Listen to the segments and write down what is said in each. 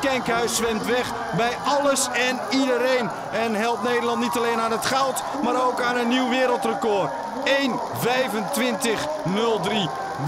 Kenkhuis zwemt weg bij alles en iedereen. En helpt Nederland niet alleen aan het goud, maar ook aan een nieuw wereldrecord. 1.25.03.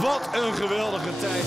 Wat een geweldige tijd.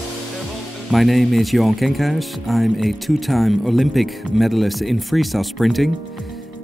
My name is Johan Kenkhuis. I'm a two time Olympic medalist in freestyle sprinting.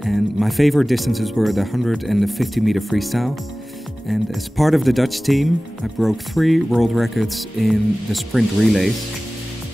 And my favorite distances were the 100 and the 50 meter freestyle. And as part of the Dutch team, I broke three world records in the sprint relays.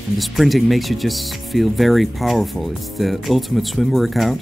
And the sprinting makes you just feel very powerful. It's the ultimate swim workout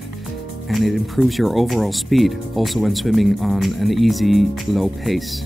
and it improves your overall speed, also when swimming on an easy, low pace.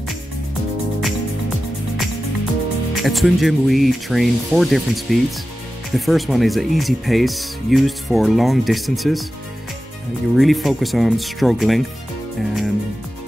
At Swim Gym, we train four different speeds. The first one is an easy pace used for long distances. Uh, you really focus on stroke length, and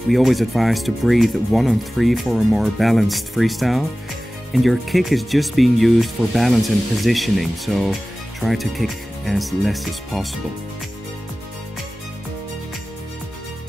we always advise to breathe one on three for a more balanced freestyle and your kick is just being used for balance and positioning, so try to kick as less as possible.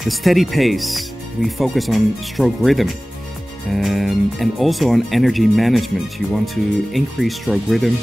The steady pace, we focus on stroke rhythm um, and also on energy management. You want to increase stroke rhythm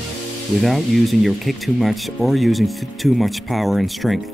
without using your kick too much or using too much power and strength.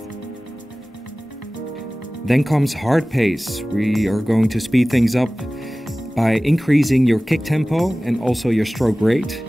Then comes hard pace. We are going to speed things up by increasing your kick tempo and also your stroke rate.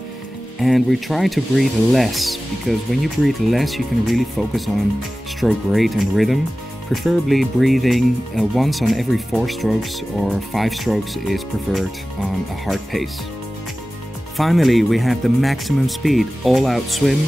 And we try to breathe less because when you breathe less, you can really focus on stroke rate and rhythm. Preferably breathing uh, once on every four strokes or five strokes is preferred on a hard pace. Finally, we have the maximum speed all out swim.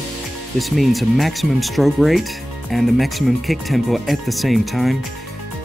This means a maximum stroke rate and a maximum kick tempo at the same time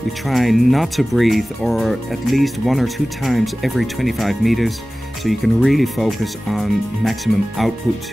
we try not to breathe or at least one or two times every 25 meters so you can really focus on maximum output.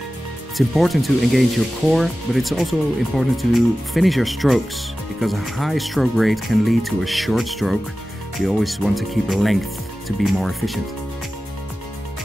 It's important to engage your core, but it's also important to finish your strokes because a high stroke rate can lead to a short stroke. We always want to keep a length to be more efficient.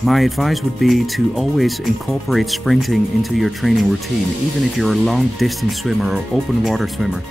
My advice would be to always incorporate sprinting into your training routine, even if you're a long distance swimmer or open water swimmer.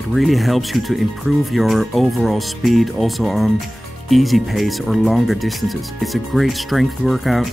It really helps you to improve your overall speed also on easy pace or longer distances. It's a great strength workout.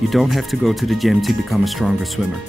You don't have to go to the gym to become a stronger swimmer.